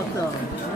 없어.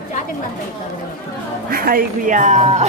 짜증난다니까. 아이고야.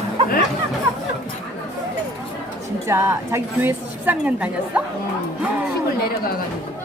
진짜 자기 교회에서 13년 다녔어? 응. 시골 내려가가지고.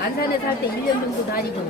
안산에 살 때 1년 정도 다니고.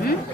응?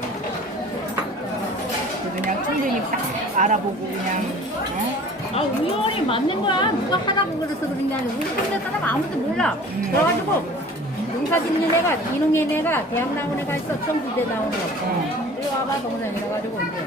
그냥 천천히 딱 알아보고 그냥 어? 아, 우연히 맞는 거야. 누가 하라고 그래서 그런 게 아니고. 우리 동네 사람 아무도 몰라. 그래가지고. 농사 짓는 애가, 이능의 애가, 대학 나온 애가 있어. 청주대 나온 애. 이 리 와봐, 동생. 이래가지고, 이제.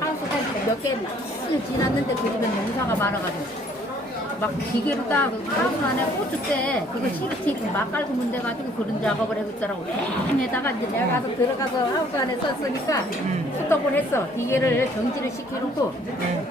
하우스가 몇개 지났는데 그 집에 농사가 많아가지고. 막 기계로 다그 하우스 안에 고추 때 그거 시루티 막 깔고 문대가지고 그런 작업을 해고 있더라고. 에다가 이제 내가 가서 들어가서 하우스 안에 썼으니까 스톱을 했어. 기계를 정지를 시켜놓고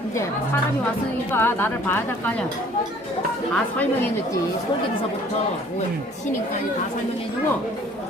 이제 사람이 왔으니까 나를 봐야 될 거 아니야. 다 설명해줬지. 속임서부터 뭐 신인까지 다 설명해주고,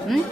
응?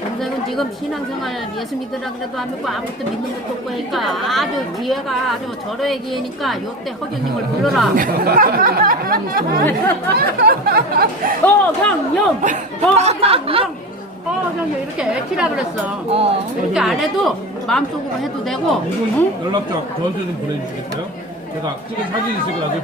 동생은 지금 신앙생활 예수 믿으라 그래도 안 믿고 아무것도 믿는 것도 없고 하니까 아주 기회가 아주 절호의 기회니까 요때 허경님을 불러라. 허경영! 허경영! 허경영 이렇게 애치라 그랬어. 이렇게 안 해도 마음속으로 해도 되고, 응? 연락처 저한테 좀 보내주시겠어요? 제가 찍은 사진 거 나중에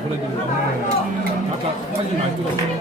보내드릴게요. 아까 사진 많이 찍었어요.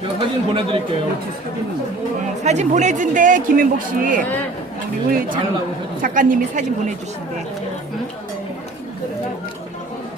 제가 사진 보내드릴게요. 음, 사진 보내준대 김현복 씨. 네. 우리 우리 작- 작가님이 사진 보내주신대.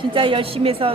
진짜 열심히 해서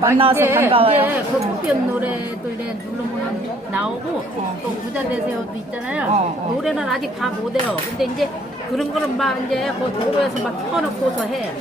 만나서 반가워요. 이제 그 국변 노래들에 눌러보면 나오고 또 부자 되세요도 있잖아요. 어, 어. 노래는 아직 다 못해요. 근데 이제 그런 거는 막 이제 그 도로에서 막 펴놓고서 해.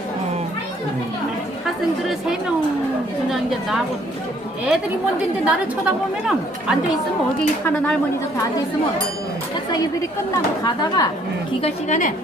어. 학생들을 세명 그냥 이제 나하고 애들이 먼저 이제 나를 쳐다보면은 앉아 있으면 올갱이 파는 할머니들 다 앉아 있으면 학생애들이 끝나고 가다가 기가 시간에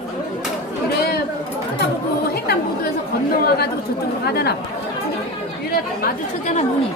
그래 쳐다보고 횡단보도에서 건너와가지고 저쪽으로 가잖아. 이래 마주쳤잖아 눈이.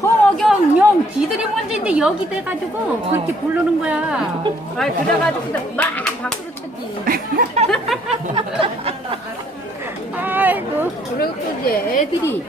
허경영 먼저 이제 여기 돼가지고 그렇게 부르는 거야. 아 그래가지고 막 밖으로 쳤지. 아이고. 그리고 또 이제 애들이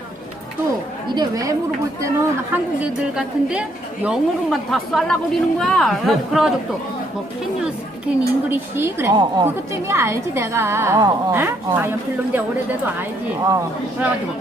또 이래 외모로 볼 때는 한국 애들 같은데 영어로만 다 쌀라버리는 거야. 그래가지고 또뭐 캔유 스피킹 잉글리시 그래. 어, 어. 그것 때문에 알지 내가. 어, 어, 에? 어. 아 연필로인데 오래돼도 알지. 어. 그래가지고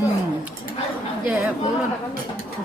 음 이제 그거는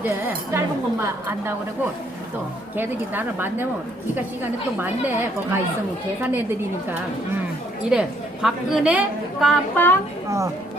이제 짧은 것만 안다고 그러고 또 걔들이 나를 만나면 기가 시간이 또 많네 거기 가 있으면 계산 애들이니까 음. 이래 박근혜 깜빵 어.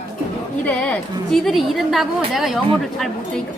이래 지들이 이른다고 내가 영어를 잘 못하니까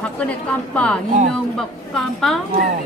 박근혜 깜빵 이명박 깜빵 어.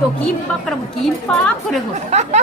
또 김밥 그러면 김밥 그러고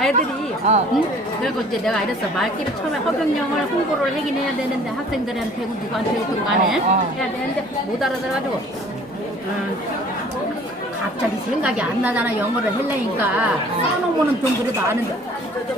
애들이 어. 응? 그리고 이제 내가 이랬어 말귀를 처음에 허경영을 홍보를 하긴 해야 되는데 학생들한테 고 누구한테든 간에 어, 어. 해야 되는데 못 알아들어가지고 음, 갑자기 생각이 안 나잖아 영어를 하려니까 써놓으면 좀 그래도 아는데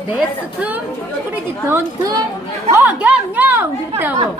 네스트 프레지던트 허경영 이랬다고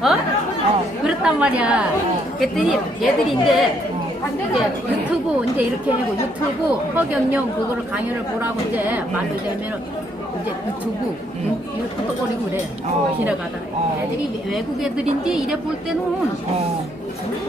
어? 그랬단 말이야 그랬더니 얘들이 이제 이제 유튜브 이제 이렇게 하고 유튜브 허경영 그거를 강연을 보라고 이제 말로 되면은 이제 유튜브 응? 이거 톡톡거리고 그래 어. 지나가다가 어. 애들이 외국 애들인지 이래 볼 때는 어.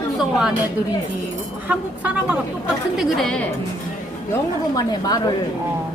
무서워한 애들인지 한국 사람하고 똑같은데 그래. 영어로만 해 말을. 어.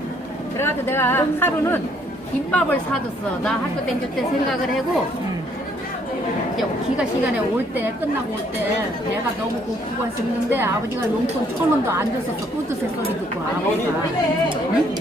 그래가지고 내가 하루는 김밥을 사줬어. 나 학교 다닐 때 생각을 하고 음. 이제 기가 시간에 올 때 끝나고 올 때 내가 너무 고프고 했었는데 아버지가 용돈 천 원도 안 줬었어. 뿌듯해 소리 듣고 아버지가. 응?